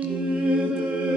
qui à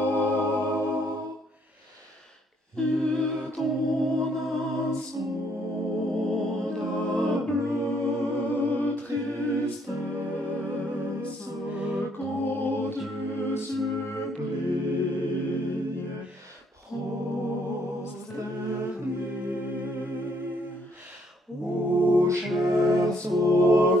Ô cher Sauveur,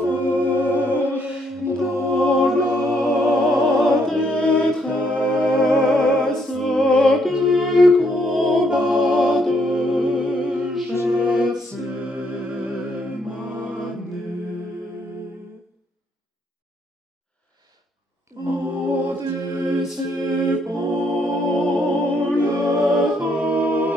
dans la détresse du combat de Gethsemane, en dissipant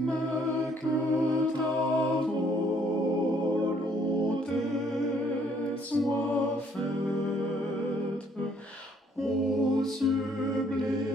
mais que ta volonté soit faite, ô sublime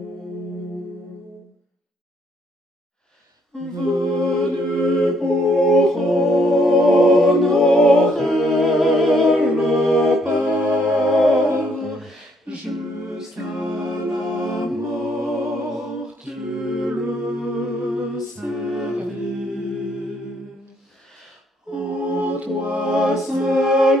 toi seul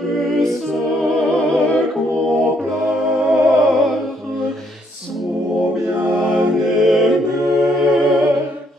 peut se complaire, son bien-aimé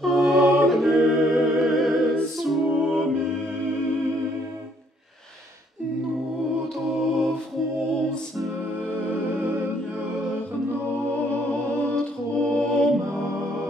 à lui soumis. Nous t'offrons, Seigneur, notre hommage,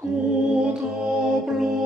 contemplons